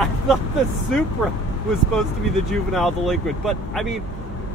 I thought the Supra was supposed to be the juvenile delinquent, but I mean,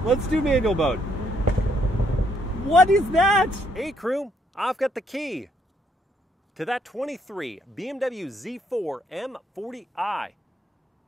let's do manual mode. What is that? Hey crew, I've got the key to that 23 BMW Z4 M40i.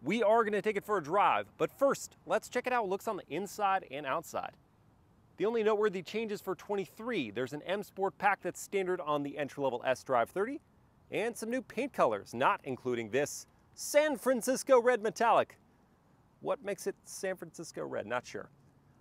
We are going to take it for a drive, but first, let's check it out. It looks on the inside and outside. The only noteworthy changes for 23, there's an M Sport pack that's standard on the entry-level S-Drive 30, and some new paint colors, not including this San Francisco Red Metallic. What makes it San Francisco Red? Not sure.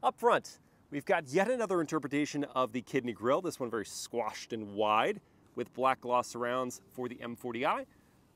Up front, we've got yet another interpretation of the kidney grille, this one very squashed and wide, with black gloss surrounds for the M40i.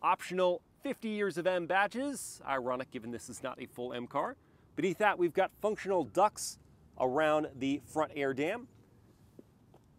Optional 50 years of M badges, ironic given this is not a full M car. Beneath that, we've got functional ducts around the front air dam.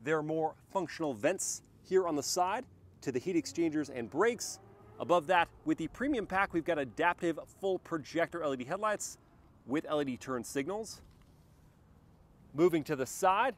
There are more functional vents here on the side to the heat exchangers and brakes. Above that, with the premium pack, we've got adaptive full projector LED headlights with LED turn signals. Moving to the side,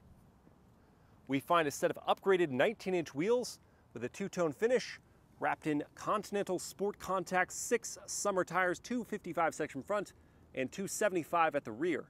we find a set of upgraded 19-inch wheels with a two-tone finish wrapped in Continental Sport Contact 6 summer tires, 255 section front and 275 at the rear.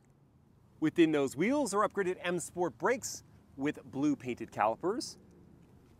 Within those wheels are upgraded M Sport brakes with blue painted calipers.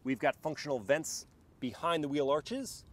We've got functional vents behind the wheel arches,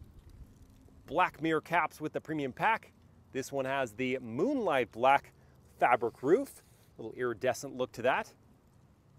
black mirror caps with the premium pack. This one has the moonlight black fabric roof, a little iridescent look to that.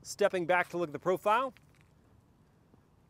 Stepping back to look at the profile,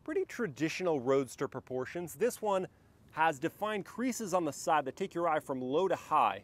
pretty traditional roadster proportions. This one has defined creases on the side that take your eye from low to high.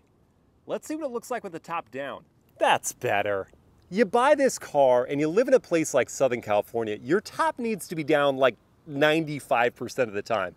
Let's see what it looks like with the top down. That's better. You buy this car and you live in a place like Southern California, your top needs to be down like 95% of the time.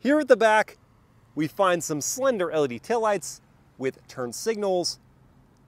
Here at the back, we find some slender LED taillights with turn signals,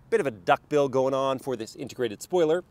bit of a duckbill going on for this integrated spoiler,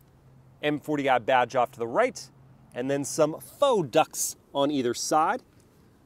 M40i badge off to the right, and then some faux ducts on either side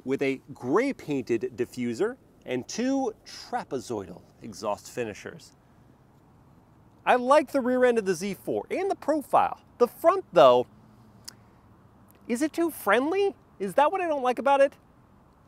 with a gray painted diffuser and two trapezoidal exhaust finishers. I like the rear end of the Z4 and the profile. The front though, is it too friendly? Is that what I don't like about it?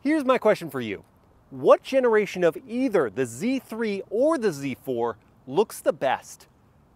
Here's my question for you. What generation of either the Z3 or the Z4 looks the best?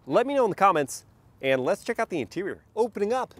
Let me know in the comments and let's check out the interior. Opening up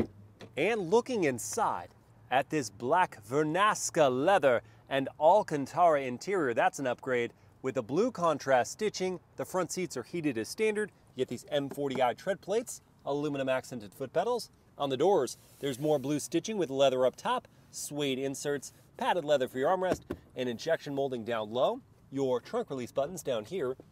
and looking inside at this black Vernasca leather and Alcantara interior, that's an upgrade. With the blue contrast stitching, the front seats are heated as standard. You get these M40i tread plates, aluminum accented foot pedals. On the doors, there's more blue stitching with leather up top, suede inserts, padded leather for your armrest, and injection molding down low. Your trunk release buttons down here.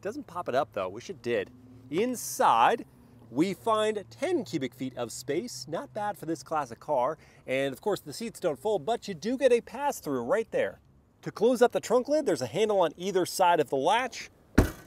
Doesn't pop it up though, wish it did. Inside, we find 10 cubic feet of space, not bad for this classic car. And of course the seats don't fold, but you do get a pass through right there. To close up the trunk lid, there's a handle on either side of the latch.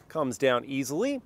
Comes down easily.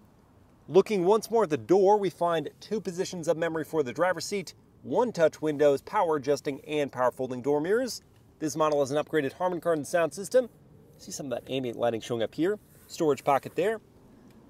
Looking once more at the door, we find two positions of memory for the driver's seat, one touch windows, power adjusting, and power folding door mirrors. This model has an upgraded Harman Kardon sound system. See some of that ambient lighting showing up here. Storage pocket there.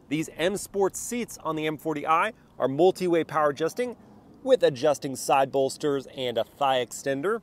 These M Sport seats on the M40i are multi-way power adjusting with adjusting side bolsters and a thigh extender.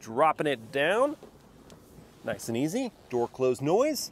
Dropping it down, nice and easy. Door close noise.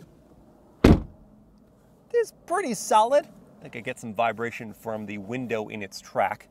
This is pretty solid. I think I get some vibration from the window in its track.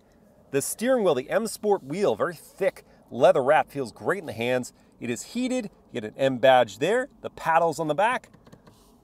The steering wheel, the M Sport wheel, very thick leather wrap, feels great in the hands. It is heated, you get an M badge there, the paddles on the back,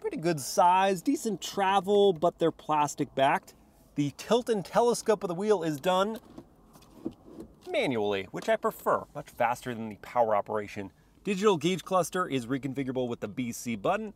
pretty good size, decent travel, but they're plastic backed. The tilt and telescope of the wheel is done manually, which I prefer, much faster than the power operation. Digital gauge cluster is reconfigurable with the BC button.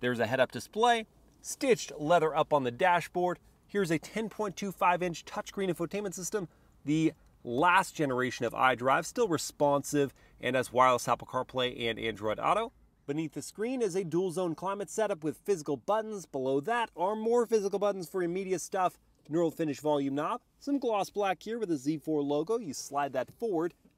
There's a head-up display, stitched leather up on the dashboard. Here's a 10.25 inch touchscreen infotainment system. The last generation of iDrive, still responsive and has wireless Apple CarPlay and Android Auto. Beneath the screen is a dual zone climate setup with physical buttons. Below that are more physical buttons for immediate stuff. Knurled finish volume knob, some gloss black here with a Z4 logo. You slide that forward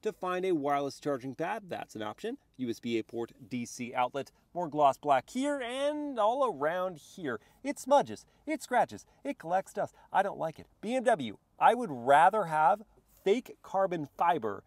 to find a wireless charging pad. That's an option. USB-A port DC outlet. More gloss black here and all around here. It smudges, it scratches, it collects dust. I don't like it. BMW, I would rather have fake carbon fiber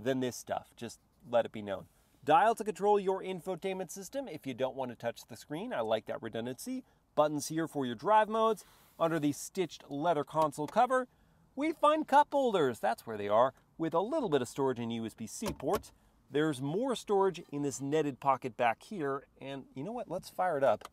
than this stuff. Just let it be known. Dial to control your infotainment system if you don't want to touch the screen. I like that redundancy. Buttons here for your drive modes. Under the stitched leather console cover, we find cup holders. That's where they are, with a little bit of storage in USB-C ports. There's more storage in this netted pocket back here. And you know what? Let's fire it up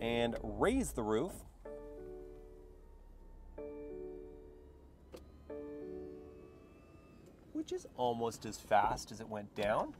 and raise the roof. Which is almost as fast as it went down.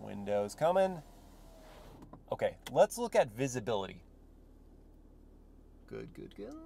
Windows coming. Okay, let's look at visibility. Good, good, good.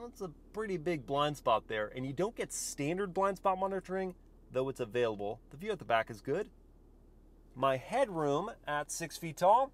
That's a pretty big blind spot there. And you don't get standard blind spot monitoring, though it's available. The view at the back is good. My headroom at six feet tall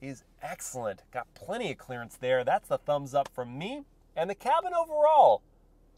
is excellent. Got plenty of clearance there. That's the thumbs up from me. And the cabin overall,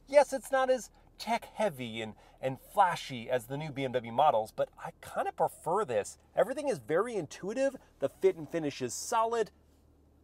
yes, it's not as tech heavy and, and flashy as the new BMW models, but I kind of prefer this. Everything is very intuitive. The fit and finish is solid.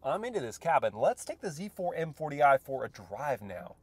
I'm into this cabin. Let's take the Z4 M40i for a drive now.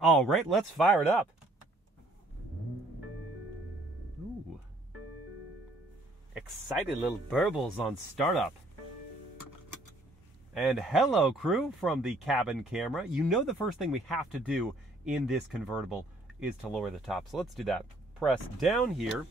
All right, let's fire it up. Excited little burbles on startup. And hello, crew, from the cabin camera. You know the first thing we have to do in this convertible is to lower the top. So let's do that. Press down here.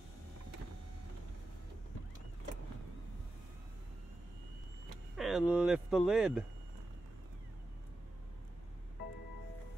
And lift the lid.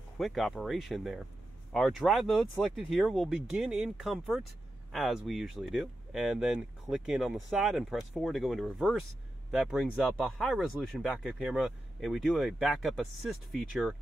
quick operation there. Our drive mode selected here will begin in comfort, as we usually do, and then click in on the side and press forward to go into reverse. That brings up a high resolution backup camera, and we do have a backup assist feature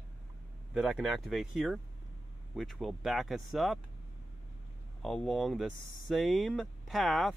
that I can activate here, which will back us up along the same path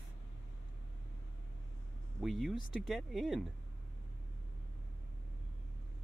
we used to get in.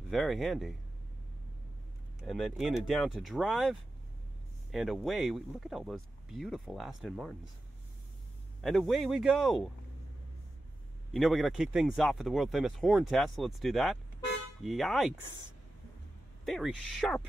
Very handy and then in and down to drive, and away. We, look at all those beautiful Aston Martins. And away we go. You know, we're going to kick things off with the world famous horn test. So let's do that. Yikes. Very sharp,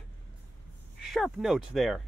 sharp note there.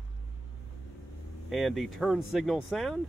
And the turn signal sound.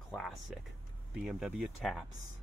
Classic BMW taps.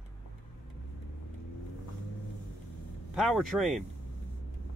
Powertrain.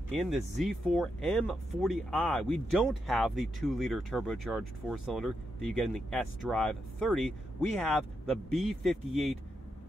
In the Z4 M40i, we don't have the 2 liter turbocharged four cylinder that you get in the S Drive 30. We have the B58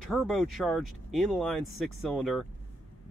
turbocharged inline six cylinder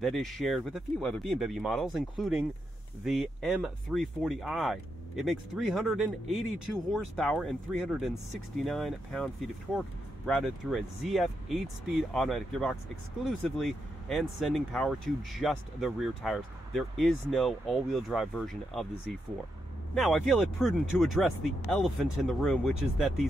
that is shared with a few other BMW models, including the M340i. It makes 382 horsepower and 369 pound feet of torque, routed through a ZF 8 speed automatic gearbox exclusively and sending power to just the rear tires. There is no all-wheel drive version of the Z4. Now, I feel it prudent to address the elephant in the room, which is that the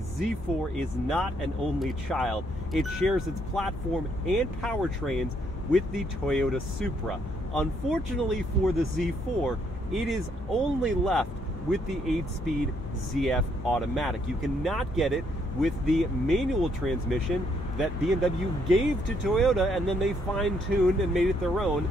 Z4 is not an only child. It shares its platform and powertrains with the Toyota Supra. Unfortunately for the Z4, it is only left with the 8-speed ZF automatic. You cannot get it with the manual transmission that BMW gave to Toyota and then they fine tuned and made it their own.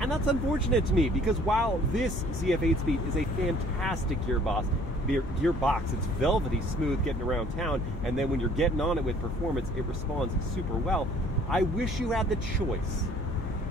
And that's unfortunate to me because while this ZF8 speed is a fantastic gearbox, gearbox, it's velvety smooth getting around town, and then when you're getting on it with performance, it responds super well. I wish you had the choice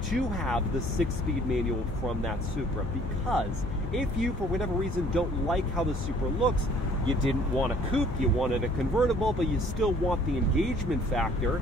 to have the six-speed manual from that Supra because if you, for whatever reason, don't like how the Supra looks, you didn't want a coupe, you wanted a convertible, but you still want the engagement factor,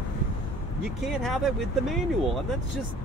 you can't have it with the manual. And that's just,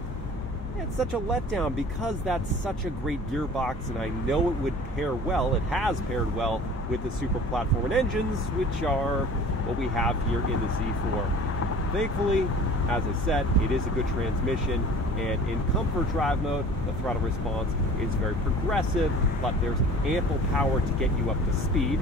it's such a letdown because that's such a great gearbox and I know it would pair well, it has paired well with the Supra platform and engines, which are what we have here in the Z4. Thankfully, as I said, it is a good transmission and in comfort drive mode, the throttle response is very progressive, but there's ample power to get you up to speed.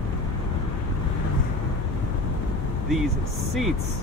These seats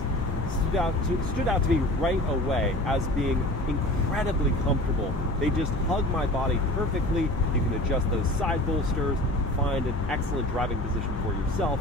stood out, to, stood out to me right away as being incredibly comfortable. They just hug my body perfectly. You can adjust those side bolsters, find an excellent driving position for yourself.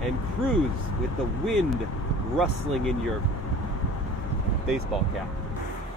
and cruise with the wind rustling in your baseball cap.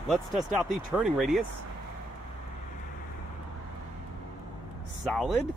Let's test out the turning radius. Solid.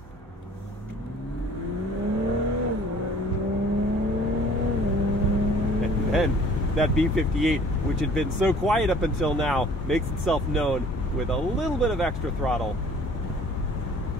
Then that B58, which had been so quiet up until now, makes itself known with a little bit of extra throttle.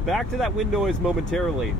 Back to that wind noise momentarily.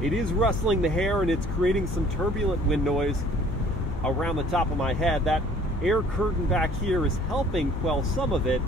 It is rustling the hair and it's creating some turbulent wind noise around the top of my head. That air curtain back here is helping quell some of it.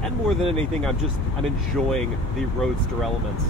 And more than anything, I'm just, I'm enjoying the roadster elements,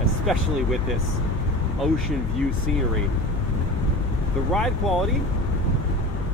especially with this ocean view scenery. The ride quality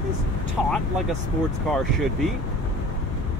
is taut like a sports car should be,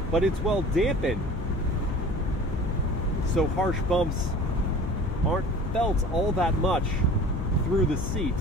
but it's well dampened. So harsh bumps aren't felt all that much through the seat.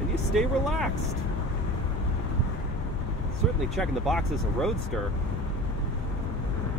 And you stay relaxed. Certainly checking the box as a roadster.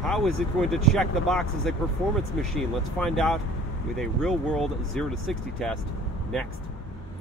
How is it going to check the box as a performance machine? Let's find out with a real world 0 to 60 test next.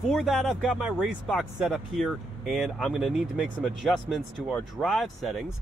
For that, I've got my RaceBox set up here, and I'm going to need to make some adjustments to our drive settings.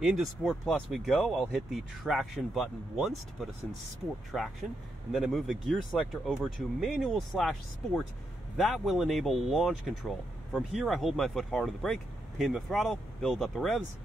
Into Sport Plus we go. I'll hit the traction button once to put us in sport traction, and then I move the gear selector over to manual slash sport. That will enable launch control. From here, I hold my foot hard on the brake, pin the throttle, build up the revs,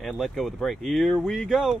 and let go of the brake. Here we go.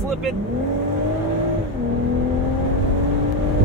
Slip it.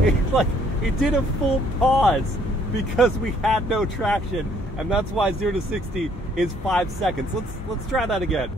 It, like, it did a full pause because we had no traction and that's why 0 to 60 is 5 seconds. Let's let's try that again.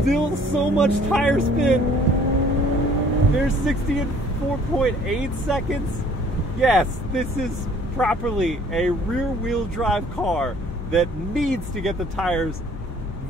Still so much tire spin. There's 60 in 4.8 seconds. Yes, this is properly a rear wheel drive car that needs to get the tires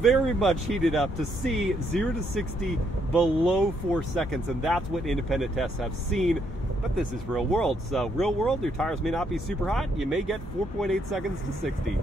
very much heated up to see 0 to 60 below 4 seconds and that's what independent tests have seen but this is real world. So real world, your tires may not be super hot. You may get 4.8 seconds to 60.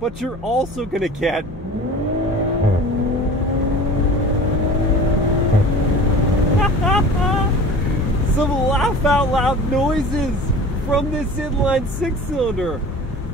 But you're also gonna get some laugh out loud noises from this inline six cylinder.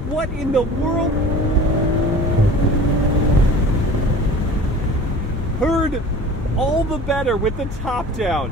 What in the world? Heard all the better with the top down.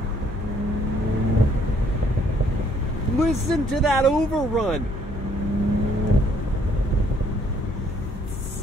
Listen to that overrun.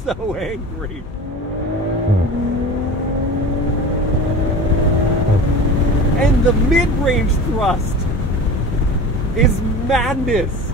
So angry. And the mid-range thrust is madness.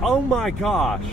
Oh my gosh.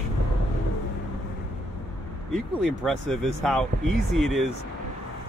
Equally impressive is how easy it is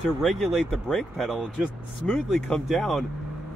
to regulate the brake pedal just smoothly come down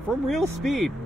from real speed.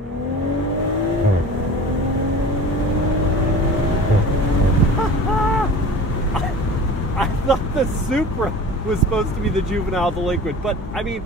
I, thought the Supra was supposed to be the juvenile delinquent, but I mean,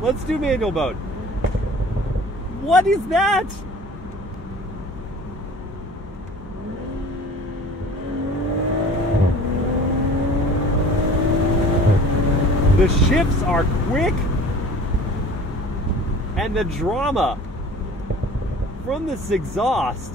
let's do manual mode. What is that? The shifts are quick and the drama from this exhaust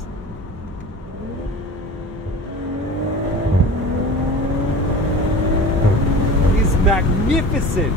is magnificent.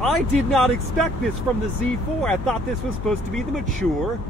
I did not expect this from the Z4. I thought this was supposed to be the mature,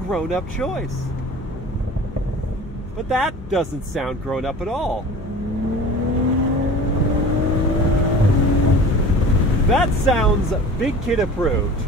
grown-up choice. But that doesn't sound grown up at all. That sounds big kid approved.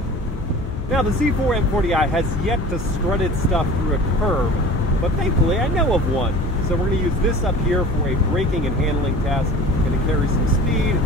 Now the Z4 M40i has yet to strut its stuff through a curb, but thankfully I know of one. So we're going to use this up here for a braking and handling test. Going to carry some speed.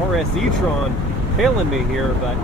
RS e-tron me here, but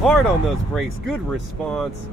hard on those brakes. Good response.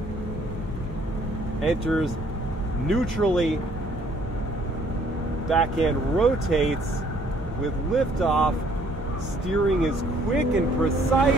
Enters neutrally. Back end rotates with liftoff Steering is quick and precise.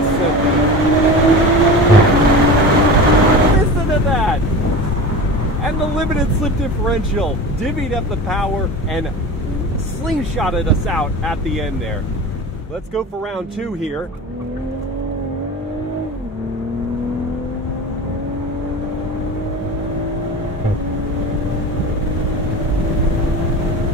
And listen to that. And the limited slip differential divvied up the power and slingshotted us out at the end there. Let's go for round two here.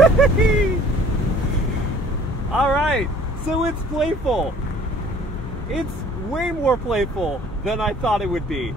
Right, so it's playful. It's way more playful than I thought it would be.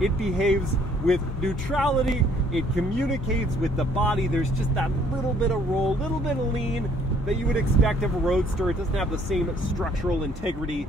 It behaves with neutrality, it communicates with the body. There's just that little bit of roll, little bit of lean that you would expect of a roadster. It doesn't have the same structural integrity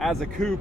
as a coupe.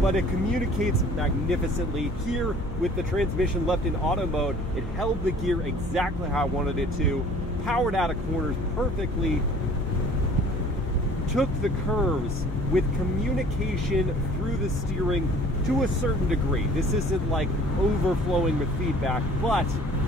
but it communicates magnificently. Here, with the transmission left in auto mode, it held the gear exactly how I wanted it to, powered out of corners perfectly, took the curves with communication through the steering to a certain degree. This isn't like overflowing with feedback, but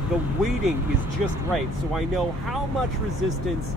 the weighting is just right. So I know how much resistance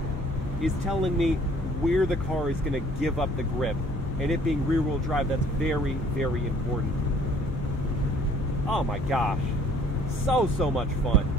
is telling me where the car is going to give up the grip and it being rear wheel drive, that's very, very important. Oh my gosh. So, so much fun.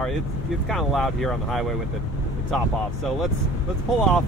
All right, it's, it's kind of loud here on the highway with the, the top off. So let's, let's pull off,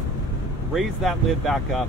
raise that lid back up,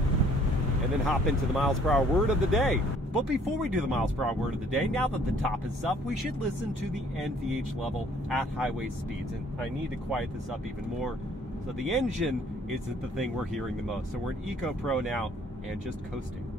and then hop into the miles per hour word of the day. But before we do the miles per hour word of the day, now that the top is up, we should listen to the NVH level at highway speeds. And I need to quiet this up even more. So the engine isn't the thing we're hearing the most. So we're in Eco Pro now and just coasting.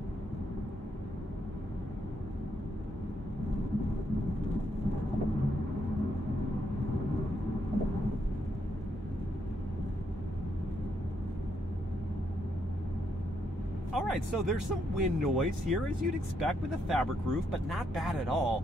All right, so there's some wind noise here as you'd expect with a fabric roof, but not bad at all.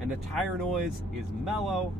And the tire noise is mellow.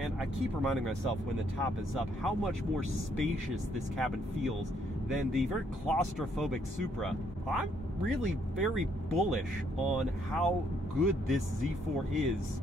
And I keep reminding myself when the top is up how much more spacious this cabin feels than the very claustrophobic Supra. I'm really very bullish on how good this Z4 is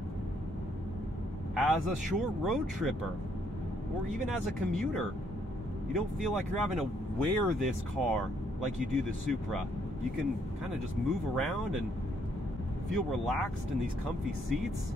as a short road tripper or even as a commuter. You don't feel like you're having to wear this car like you do the Supra. You can kind of just move around and feel relaxed in these comfy seats.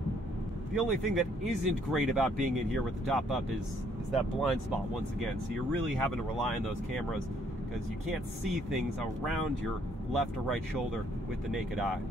The only thing that isn't great about being in here with the top up is is that blind spot once again. So you're really having to rely on those cameras because you can't see things around your left or right shoulder with the naked eye.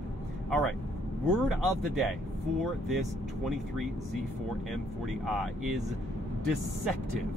All right, word of the day for this 23 Z4 M40i is deceptive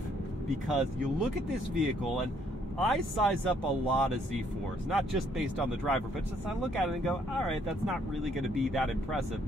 because you look at this vehicle and I size up a lot of Z4s, not just based on the driver, but just I look at it and go, all right, that's not really going to be that impressive.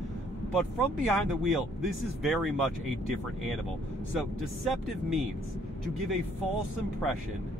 But from behind the wheel, this is very much a different animal. So deceptive means to give a false impression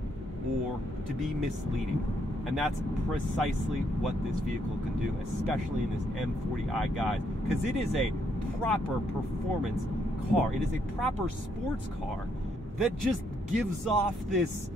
or to be misleading. And that's precisely what this vehicle can do, especially in this M40i, guys, because it is a proper performance car. It is a proper sports car that just gives off this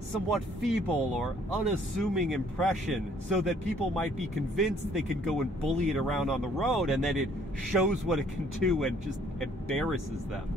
somewhat feeble or unassuming impression so that people might be convinced they can go and bully it around on the road and then it shows what it can do and just embarrasses them.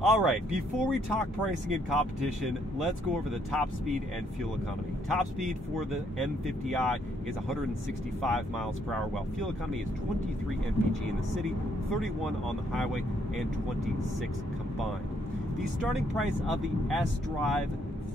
All right, before we talk pricing and competition, let's go over the top speed and fuel economy. Top speed for the M50i is 165 miles per hour, while fuel economy is 23 mpg in the city, 31 on the highway, and 26 combined. The starting price of the S-Drive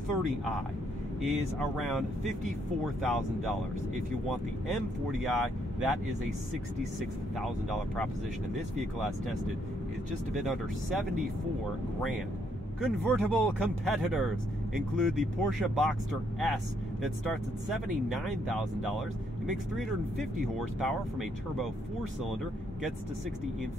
30i is around $54,000. If you want the M40i, that is a $66,000 proposition, and this vehicle as tested is just a bit under 74 grand. Convertible competitors include the Porsche Boxster S that starts at $79,000. It makes 350 horsepower from a turbo four-cylinder, gets to 60 in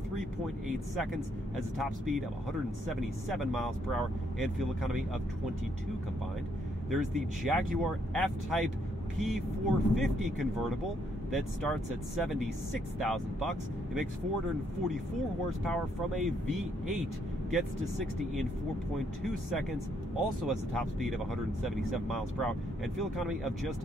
3.8 seconds, has a top speed of 177 miles per hour and fuel economy of 22 combined. There's the Jaguar F-Type P450 convertible that starts at 76,000 bucks. It makes 444 horsepower from a V8, gets to 60 in 4.2 seconds, also has a top speed of 177 miles per hour and fuel economy of just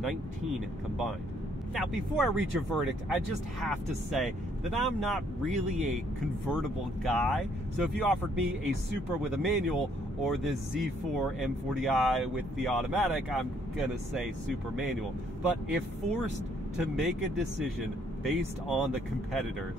19 combined. Now, before I reach a verdict, I just have to say that I'm not really a convertible guy. So if you offered me a Supra with a manual or this Z4 M40i with the automatic, I'm gonna say Supra manual. But if forced to make a decision based on the competitors,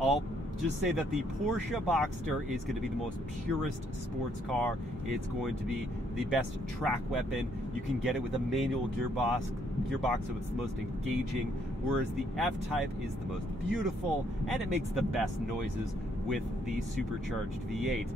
I'll just say that the Porsche Boxster is going to be the most purest sports car. It's going to be the best track weapon. You can get it with a manual gearbox, gearbox so it's the most engaging, whereas the F-Type is the most beautiful and it makes the best noises with the supercharged V8.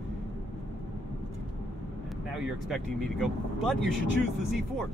Now you're expecting me to go, but you should choose the Z4.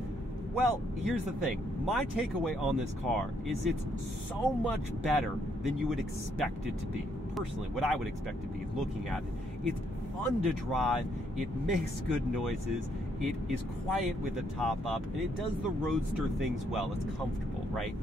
Well, here's the thing. My takeaway on this car is it's so much better than you would expect it to be personally what I would expect to be looking at it. It's fun to drive, it makes good noises, it is quiet with the top up, and it does the roadster things well. It's comfortable, right?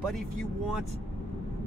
But if you want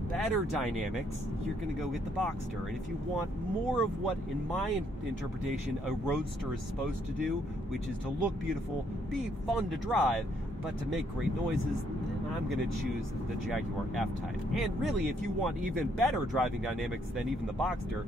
better dynamics, you're going to go get the Boxster. And if you want more of what, in my interpretation, a roadster is supposed to do, which is to look beautiful, be fun to drive, but to make great noises, then I'm going to choose the Jaguar F-Type. And really, if you want even better driving dynamics than even the Boxster,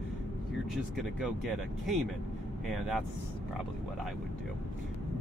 you're just going to go get a Cayman. And that's probably what I would do.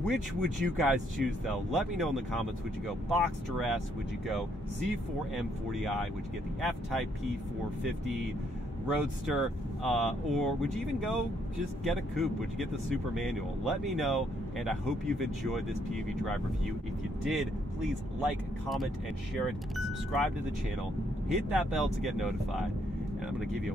Which would you guys choose though? Let me know in the comments. Would you go Boxster S? Would you go Z4 M40i? Would you get the F-Type P450? Roadster, uh, or would you even go just get a coupe? Would you get the Supra manual? Let me know, and I hope you've enjoyed this POV drive review. If you did, please like, comment, and share it. Subscribe to the channel, hit that bell to get notified, and I'm going to give you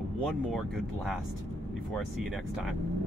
one more good blast before I see you next time.